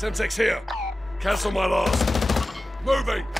Semtex here. Cancel my last. Moving!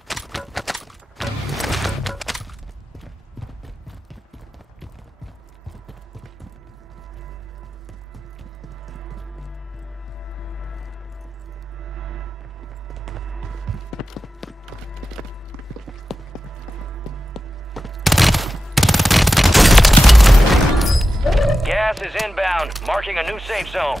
Gas is inbound, marking a new safe zone.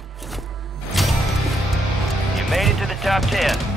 You made it to the top 10.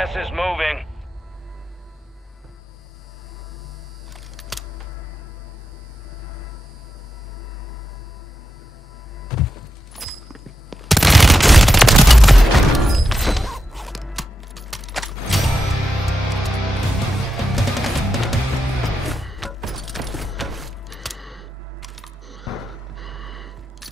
Gas is moving.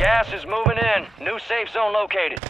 Gas is moving in. New safe zone located.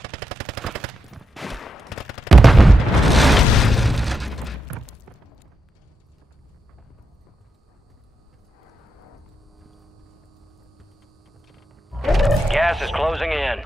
Gas is closing in.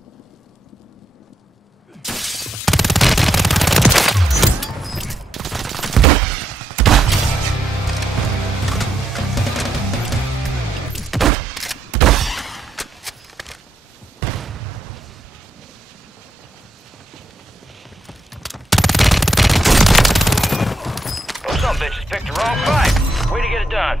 Some bitches picked the wrong fight. Way to get it done.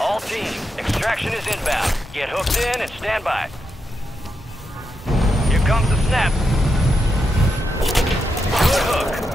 All teams, extraction is inbound. Get hooked in and stand by. Here comes the snap. Good hook.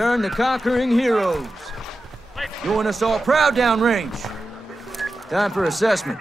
Return the conquering heroes. Doing us all proud downrange. Time for assessment.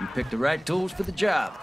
You picked the right tools for the job.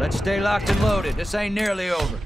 Let's stay locked and loaded. This ain't nearly over.